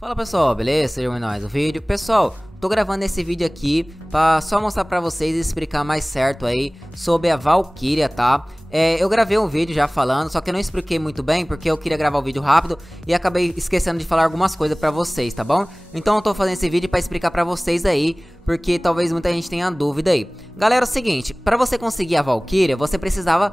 Fala pessoal, beleza? Sejam mais o vídeo. Pessoal, tô gravando esse vídeo aqui pra só mostrar pra vocês e explicar mais certo aí sobre a Valkyria, tá? É, eu gravei um vídeo já falando, só que eu não expliquei muito bem porque eu queria gravar o vídeo rápido e acabei esquecendo de falar algumas coisas pra vocês, tá bom? Então eu tô fazendo esse vídeo pra explicar pra vocês aí, porque talvez muita gente tenha dúvida aí. Galera, é o seguinte, pra você conseguir a Valkyria, você precisava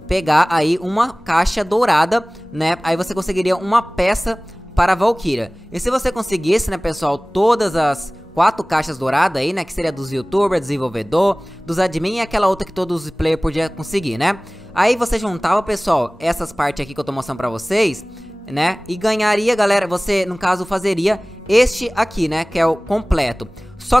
pegar aí uma caixa dourada, né? Aí você conseguiria uma peça para a Valkyria. E se você conseguisse, né, pessoal, todas as quatro caixas douradas aí, né, que seria dos youtubers, desenvolvedor, dos admin e aquela outra que todos os players podiam conseguir, né? Aí você juntava, pessoal, essas partes aqui que eu tô mostrando pra vocês, né? E ganharia, galera, você, no caso, fazeria este aqui, né, que é o completo. Só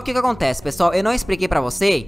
que o que acontece, pessoal, eu não expliquei pra você,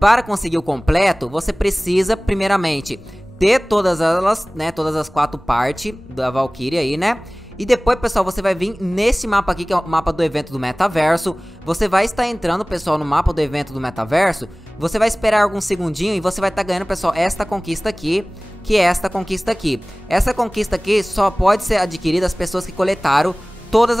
para conseguir o completo, você precisa, primeiramente, ter todas elas, né, todas as quatro partes da Valkyria aí, né? E depois, pessoal, você vai vir nesse mapa aqui, que é o mapa do evento do metaverso. Você vai estar entrando, pessoal, no mapa do evento do metaverso. Você vai esperar alguns segundinhos e você vai estar ganhando, pessoal, esta conquista aqui, que é esta conquista aqui. Essa conquista aqui só pode ser adquirida as pessoas que coletaram todas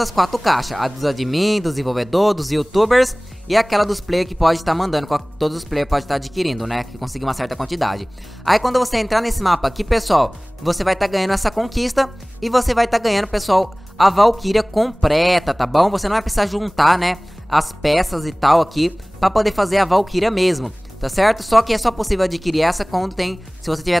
as quatro caixas. A dos admin, dos desenvolvedores, dos youtubers e aquela dos players que pode estar mandando, todos os players podem estar adquirindo, né? Que conseguir uma certa quantidade. Aí quando você entrar nesse mapa aqui, pessoal, você vai estar ganhando essa conquista e você vai estar ganhando, pessoal, a Valkyria completa, tá bom? Você não vai precisar juntar, né, as peças e tal aqui para poder fazer a Valkyria mesmo tá certo? Só que é só possível adquirir essa quando tem, se você tiver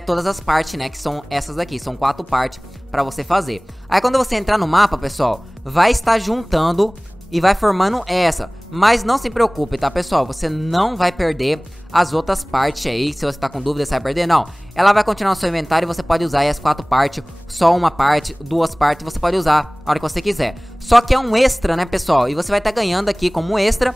todas as partes, né, que são essas daqui, são quatro partes para você fazer. Aí quando você entrar no mapa, pessoal, vai estar juntando e vai formando essa. Mas não se preocupe, tá, pessoal? Você não vai perder as outras partes aí. Se você tá com dúvida se vai perder, não. Ela vai continuar no seu inventário e você pode usar as quatro partes, só uma parte, duas partes, você pode usar a hora que você quiser. Só que é um extra, né, pessoal? E você vai estar tá ganhando aqui como extra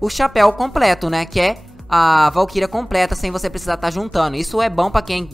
o chapéu completo, né? Que é a Valkyria completa sem você precisar estar tá juntando. Isso é bom pra quem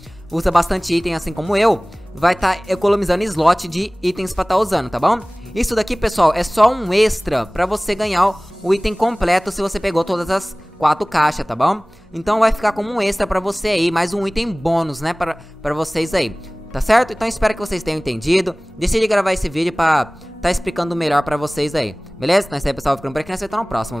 usa bastante item, assim como eu, vai estar tá economizando slot de itens pra estar tá usando, tá bom? Isso daqui, pessoal, é só um extra pra você ganhar o item completo se você pegou todas as quatro caixas, tá bom? Então vai ficar como um extra pra você aí, mais um item bônus, né, pra, pra vocês aí. Tá certo? Então espero que vocês tenham entendido. Decidi gravar esse vídeo pra tá explicando melhor pra vocês aí. Beleza? Então é isso aí, pessoal. Ficando por aqui. Nós vemos no próximo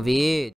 vídeo.